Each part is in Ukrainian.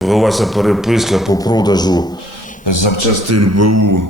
Велася переписка по продажу запчастин БУ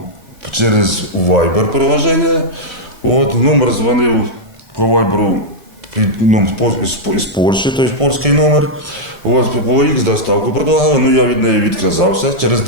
через Viber приложення. От номер дзвонив по Viber ну, з, з, з Польщі, тобто польський номер. От по X доставку предлагали, ну я від неї відказався через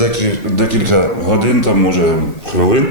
декілька, годин, там може хвилин.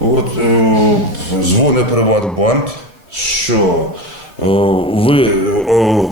От е, дзвонить Приватбанк, що о, ви, о,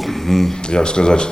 як сказати,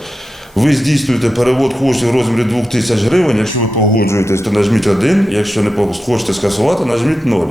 ви здійснюєте перевод коштів в розмірі 2 тисяч гривень. Якщо ви погоджуєтесь, то нажміть 1, якщо не хочете скасувати, нажміть 0.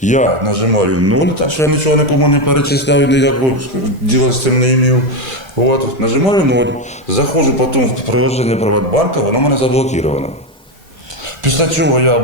Я нажимаю 0, так що я нічого нікому не перечисляв, і ніякого діла з цим не імів. От, нажимаю 0, заходжу потім в приложення Приватбанка, воно мене заблокировано. Після чого я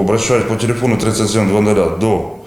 обращаюсь по телефону 3700 до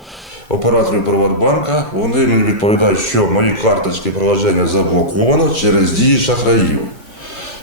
операторів Приватбанка. Вони відповідають, що мої карточки приложення заблоковано через дії шахраїв.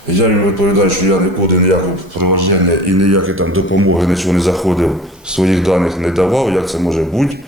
Я їм відповідаю, що я нікуди ніякого приложення і ніякої там допомоги нічого не заходив, своїх даних не давав, як це може бути.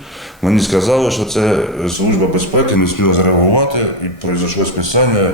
Мені сказали, що це служба безпеки не встигла зреагувати і пройшло списання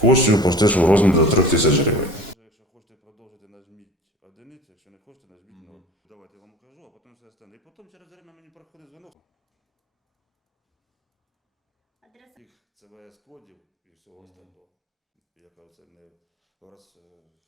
коштів по в розмірі до 3 тисяч гривень. Якщо хочете продовжити, нажміть одиницю, якщо не хочете, нажміть. Давайте я вам кажу, а потім все остане. І потім через время мені приходить дзвонок. Їх ЦВС кодів і всього остального. Яка це не раз.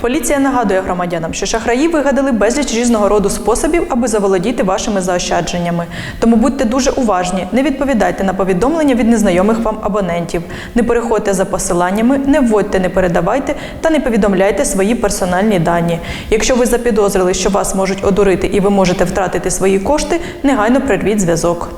Поліція нагадує громадянам, що шахраї вигадали безліч різного роду способів, аби заволодіти вашими заощадженнями. Тому будьте дуже уважні, не відповідайте на повідомлення від незнайомих вам абонентів, не переходьте за посиланнями, не вводьте, не передавайте та не повідомляйте свої персональні дані. Якщо ви запідозрили, що вас можуть одурити і ви можете втратити свої кошти, негайно прервіть зв'язок.